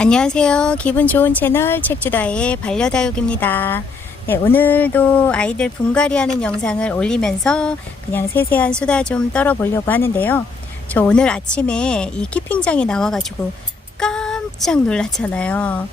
안녕하세요. 기분 좋은 채널 책주다의 반려다육입니다. 네, 오늘도 아이들 분갈이 하는 영상을 올리면서 그냥 세세한 수다 좀 떨어보려고 하는데요. 저 오늘 아침에 이 키핑장에 나와가지고 깜짝 놀랐잖아요.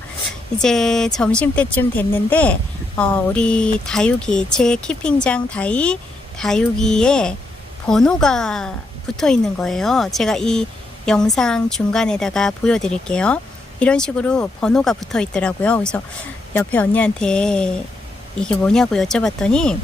이제 점심때쯤 됐는데, 어, 우리 다육이, 제 키핑장 다이, 다육이에 번호가 붙어 있는 거예요. 제가 이 영상 중간에다가 보여드릴게요. 이런 식으로 번호가 붙어 있더라고요. 그래서 옆에 언니한테 이게 뭐냐고 여쭤봤더니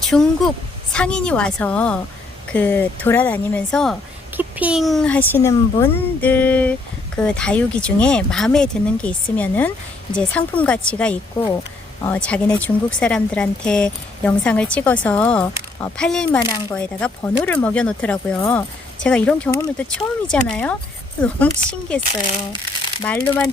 중국 상인이 와서 그 돌아다니면서 키핑 하시는 분들 그 다육이 중에 마음에 드는 게 있으면은 이제 상품 가치가 있고 어, 자기네 중국 사람들한테 영상을 찍어서 어, 팔릴 만한 거에다가 번호를 먹여 놓더라고요. 제가 이런 경험을 또 처음이잖아요. 너무 신기했어요. 말로만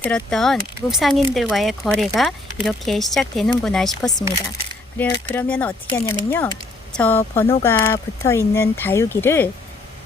들었던 미국 상인들과의 거래가 이렇게 시작되는구나 싶었습니다. 그래, 그러면 어떻게 하냐면요. 저 번호가 붙어 있는 다육이를,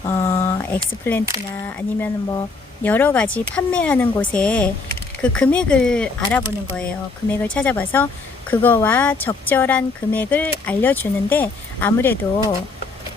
어, 엑스플랜트나 아니면 뭐, 여러 가지 판매하는 곳에 그 금액을 알아보는 거예요. 금액을 찾아봐서 그거와 적절한 금액을 알려주는데 아무래도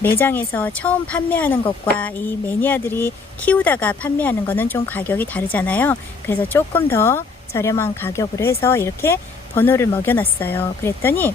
매장에서 처음 판매하는 것과 이 매니아들이 키우다가 판매하는 거는 좀 가격이 다르잖아요. 그래서 조금 더 저렴한 가격으로 해서 이렇게 번호를 먹여놨어요. 그랬더니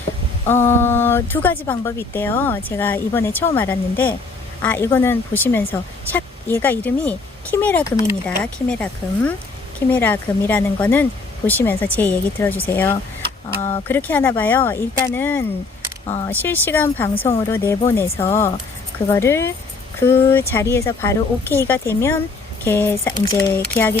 어, 두 가지 방법이 있대요. 제가 이번에 처음 알았는데 아 이거는 보시면서 샥 얘가 이름이 키메라 금입니다. 키메라 금. 키메라 금이라는 거는 보시면서 제 얘기 들어주세요. 어, 그렇게 하나 봐요. 일단은 어, 실시간 방송으로 내보내서 그거를 그 자리에서 바로 오케이가 되면 계사, 이제 계약이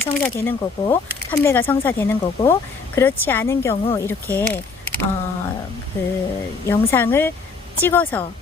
성사되는 거고 판매가 성사되는 거고 그렇지 않은 경우 이렇게 어, 그 영상을 찍어서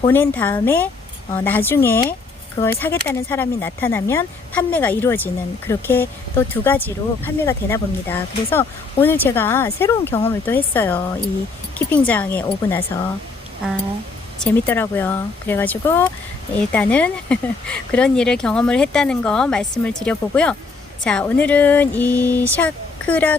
보낸 다음에 어, 나중에 그걸 사겠다는 사람이 나타나면 판매가 이루어지는 그렇게 또 두 가지로 판매가 되나 봅니다. 그래서 오늘 제가 새로운 경험을 또 했어요. 이 키핑장에 오고 나서 아 재밌더라고요. 그래가지고 일단은 그런 일을 경험을 했다는 거 말씀을 드려보고요. 자 오늘은 이 샤크라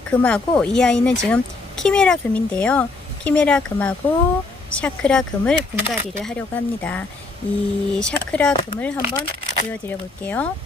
금하고 이 아이는 지금 키메라 금인데요. 키메라 금하고 샤크라 금을 분갈이를 하려고 합니다. 이 샤크라 금을 한번 보여드려 볼게요.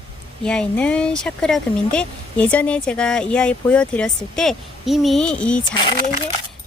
이 아이는 샤크라 금인데 예전에 제가 이 아이 보여드렸을 때 이미 이 자리의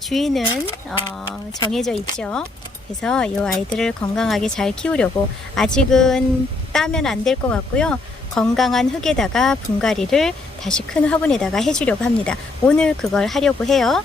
주인은 어, 정해져 있죠. 그래서 이 아이들을 건강하게 잘 키우려고 아직은 따면 안 될 것 같고요. 건강한 흙에다가 분갈이를 다시 큰 화분에다가 해주려고 합니다. 오늘 그걸 하려고 해요.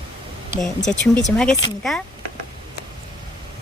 네, 이제 준비 좀 하겠습니다.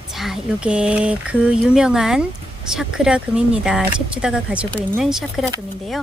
자, 요게 그 유명한 샤크라 금입니다. 책주다가 가지고 있는 샤크라 금인데요.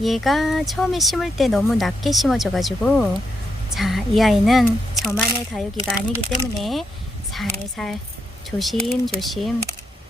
얘가 처음에 심을 때 너무 낮게 심어져 가지고 자, 이 아이는 저만의 다육이가 아니기 때문에 살살 조심조심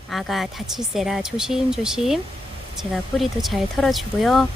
아가 다칠세라 조심조심 제가 뿌리도 잘 털어주고요.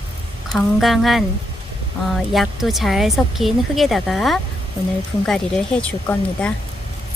건강한 어, 약도 잘 섞인 흙에다가 오늘 분갈이를 해 줄 겁니다.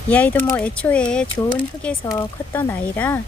이 아이도 뭐 애초에 좋은 흙에서 컸던 아이라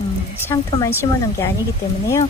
음, 샹토만 심어놓은 게 아니기 때문에요.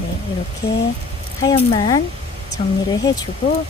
네, 이렇게 하얀만 정리를 해주고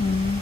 음,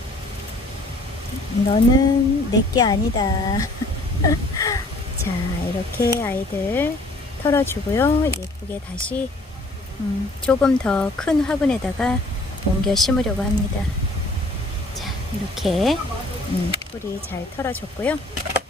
너는 내게 아니다. 자, 이렇게 아이들 털어주고요. 예쁘게 다시 음, 조금 더 큰 화분에다가 옮겨 심으려고 합니다. 자, 이렇게 음, 뿌리 잘 털어줬고요.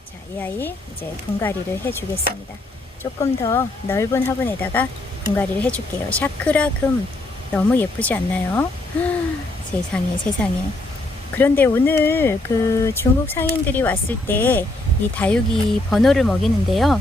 자, 이 아이 이제 분갈이를 해주겠습니다. 조금 더 넓은 화분에다가 분갈이를 해줄게요. 샤크라 금 너무 예쁘지 않나요? 세상에 세상에. 그런데 오늘 그 중국 상인들이 왔을 때 이 다육이 번호를 먹이는데요.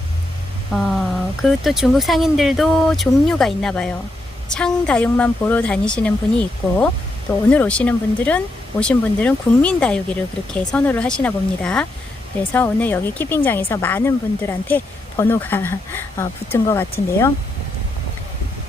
어, 그 또 중국 상인들도 종류가 있나 봐요. 창 다육만 보러 다니시는 분이 있고 또 오늘 오시는 분들은 오신 분들은 국민 다육이를 그렇게 선호를 하시나 봅니다. 그래서 오늘 여기 키핑장에서 많은 분들한테 번호가 어, 붙은 것 같은데요.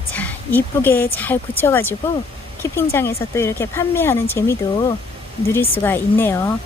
자, 이쁘게 잘 굳혀가지고 키핑장에서 또 이렇게 판매하는 재미도 누릴 수가 있네요.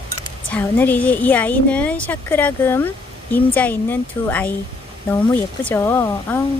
자, 오늘 이제 이 아이는 샤크라금 임자 있는 두 아이 너무 예쁘죠? 아우,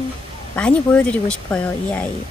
많이 보여드리고 싶어요, 이 아이.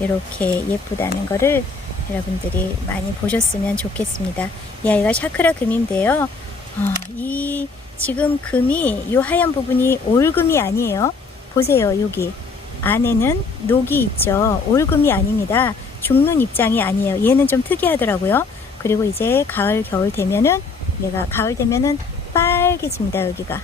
이렇게 예쁘다는 거를 여러분들이 많이 보셨으면 좋겠습니다. 이 아이가 샤크라 금인데요. 어, 이 지금 금이 이 하얀 부분이 올금이 아니에요. 보세요, 여기 안에는 녹이 있죠. 올금이 아닙니다. 죽는 입장이 아니에요. 얘는 좀 특이하더라고요. 그리고 이제 가을 겨울 되면은 얘가 가을 되면은 빨개집니다. 여기가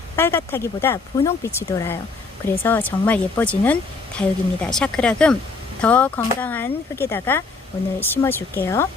빨갛다기보다 분홍빛이 돌아요. 그래서 정말 예뻐지는 다육입니다. 샤크라금 더 건강한 흙에다가 오늘 심어 줄게요.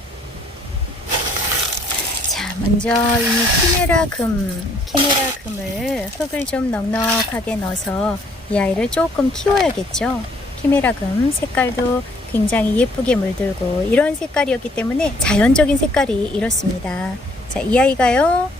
자, 먼저 이 키메라 금, 키메라 금을 흙을 좀 넉넉하게 넣어서 이 아이를 조금 키워야겠죠. 키메라 금 색깔도 굉장히 예쁘게 물들고 이런 색깔이었기 때문에 자연적인 색깔이 이렇습니다. 자, 이 아이가요,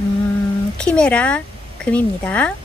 음, 키메라 금입니다.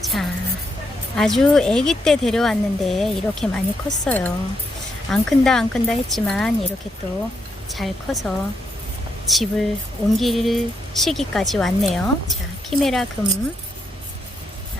자, 아주 아기 때 데려왔는데 이렇게 많이 컸어요. 안 큰다 안 큰다 했지만 이렇게 또 잘 커서 집을 옮길 시기까지 왔네요. 자, 키메라 금.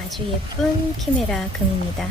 아주 예쁜 키메라 금입니다.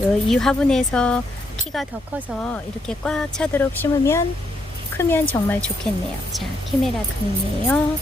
요- 이 화분에서 키가 더 커서 이렇게 꽉 차도록 심으면 크면 정말 좋겠네요. 자, 키메라 금이에요.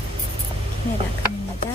키메라 금입니다.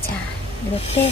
자, 이렇게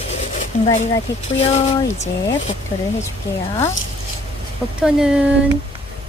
분갈이가 됐고요. 이제 복토를 해줄게요. 복토는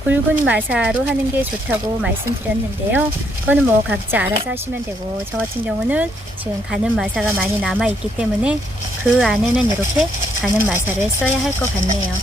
굵은 마사로 하는 게 좋다고 말씀드렸는데요. 그거는 뭐 각자 알아서 하시면 되고 저 같은 경우는 지금 가는 마사가 많이 남아 있기 때문에 그 안에는 이렇게 가는 마사를 써야 할 것 같네요.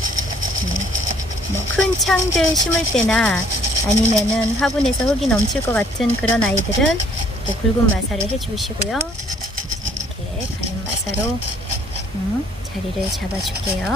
뭐큰 창들 심을 때나 아니면은 화분에서 흙이 넘칠 것 같은 그런 아이들은 이렇게 굵은 마사를 해주시고요. 마사로 음, 자리를 잡아줄게요.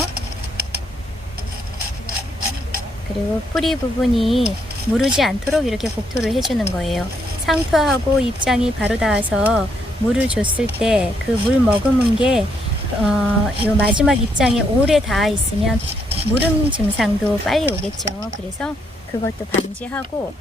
그리고 뿌리 부분이 무르지 않도록 이렇게 복토를 해주는 거예요. 상토하고 입장이 바로 닿아서 물을 줬을 때 그 물 머금은 게 어, 요 마지막 입장에 오래 닿아 있으면 무름 증상도 빨리 오겠죠. 그래서 그것도 방지하고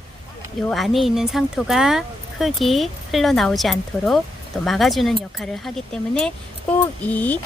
요 안에 있는 상토가 흙이 흘러나오지 않도록 또 막아주는 역할을 하기 때문에 꼭 이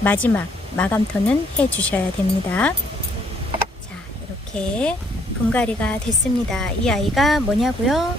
마지막 마감토는 해 주셔야 됩니다. 자, 이렇게 분갈이가 됐습니다. 이 아이가 뭐냐고요?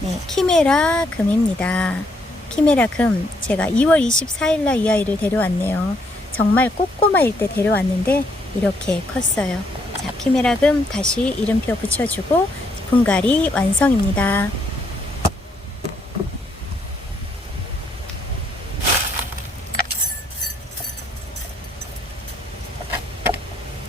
네, 키메라 금입니다. 키메라 금. 제가 2월 24일 날 이 아이를 데려왔네요. 정말 꼬꼬마일 때 데려왔는데 이렇게 컸어요. 자, 키메라 금 다시 이름표 붙여주고 분갈이 완성입니다.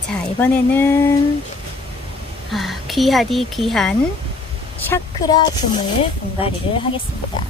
자, 이번에는 아, 귀하디 귀한 샤크라 금을 분갈이를 하겠습니다.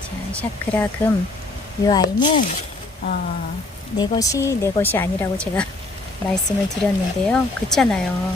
자, 샤크라 금. 이 아이는 어, 내 것이 내 것이 아니라고 제가 말씀을 드렸는데요. 그렇잖아요.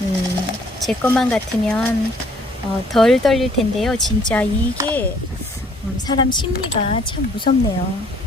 음, 제 것만 같으면 어, 덜 떨릴 텐데요. 진짜 이게 음, 사람 심리가 참 무섭네요.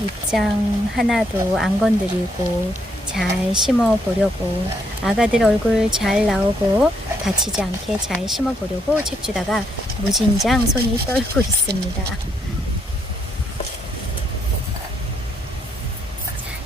입장 하나도 안 건드리고 잘 심어 보려고 아가들 얼굴 잘 나오고 다치지 않게 잘 심어 보려고 책 주다가 무진장 손이 떨고 있습니다. 자,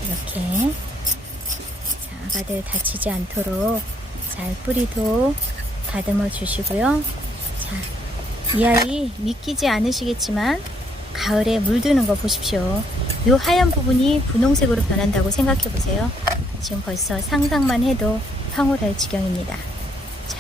이렇게 자, 아가들 다치지 않도록 잘 뿌리도 다듬어 주시고요. 자, 이 아이 믿기지 않으시겠지만 가을에 물드는 거 보십시오. 요 하얀 부분이 분홍색으로 변한다고 생각해 보세요. 지금 벌써 상상만 해도 황홀할 지경입니다. 자,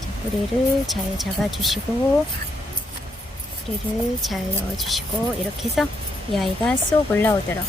자, 뿌리를 잘 잡아주시고 뿌리를 잘 넣어주시고 이렇게 해서 이 아이가 쏙 올라오도록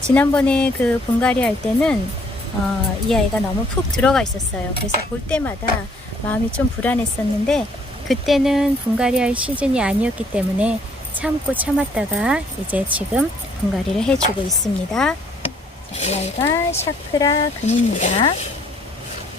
지난번에 그 분갈이 할 때는 어, 이 아이가 너무 푹 들어가 있었어요. 그래서 볼 때마다 마음이 좀 불안했었는데 그때는 분갈이 할 시즌이 아니었기 때문에 참고 참았다가 이제 지금 분갈이를 해주고 있습니다. 자, 이 아이가 샤크라 금입니다.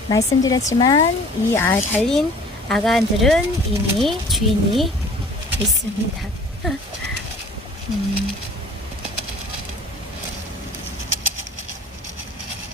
말씀드렸지만 이 아, 달린 아가들은 이미 주인이 있습니다. 음.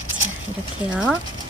자, 이렇게요.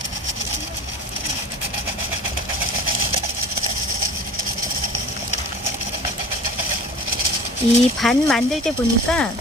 이 반 만들 때 보니까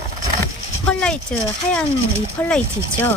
펄라이트 하얀 이 펄라이트 있죠.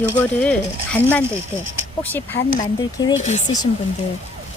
요거를 반 만들 때 혹시 반 만들 계획이 있으신 분들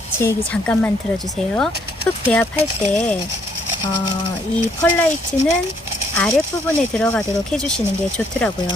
제 얘기 잠깐만 들어주세요. 흙 배합할 때 어, 이 펄라이트는 아랫부분에 들어가도록 해주시는 게 좋더라고요.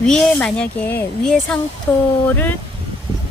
위에 만약에 위에 상토를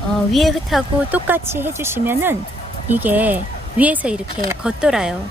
어, 위에 흙하고 똑같이 해주시면은 이게 위에서 이렇게 겉돌아요.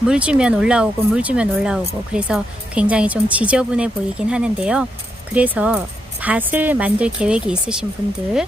물 주면 올라오고 물 주면 올라오고 그래서 굉장히 좀 지저분해 보이긴 하는데요. 그래서 밭을 만들 계획이 있으신 분들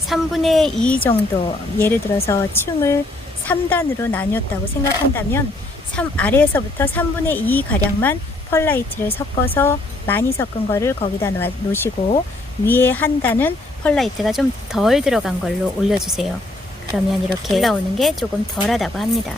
3분의 2 정도 예를 들어서 층을 3단으로 나뉘었다고 생각한다면 3 아래에서부터 3분의 2 가량만 펄라이트를 섞어서 많이 섞은 거를 거기다 놓으시고 위에 한 단은 펄라이트가 좀 덜 들어간 걸로 올려주세요. 그러면 이렇게 올라오는 게 조금 덜하다고 합니다.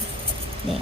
네.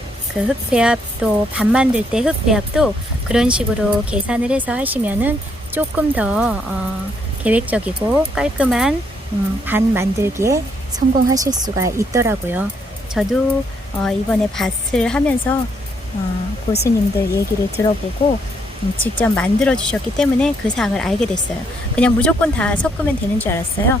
그 흙배합도 밥 만들 때 흙배합도 그런 식으로 계산을 해서 하시면은 조금 더 어, 계획적이고 깔끔한 음, 반 만들기에 성공하실 수가 있더라고요. 저도 어, 이번에 밭을 하면서 어, 고수님들 얘기를 들어보고 음, 직접 만들어 주셨기 때문에 그 사항을 알게 됐어요. 그냥 무조건 다 섞으면 되는 줄 알았어요.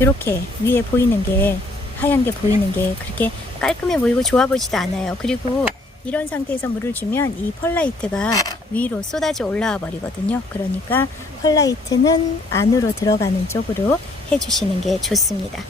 이렇게 위에 보이는 게 하얀 게 보이는 게 그렇게 깔끔해 보이고 좋아 보이지도 않아요. 그리고 이런 상태에서 물을 주면 이 펄라이트가 위로 쏟아져 올라와 버리거든요. 그러니까 펄라이트는 안으로 들어가는 쪽으로 해주시는 게 좋습니다.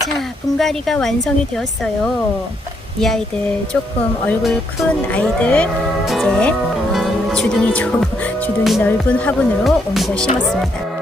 자, 분갈이가 완성이 되었어요. 이 아이들 조금 얼굴 큰 아이들 이제 어, 주둥이 좀 주둥이 넓은 화분으로 옮겨 심었습니다.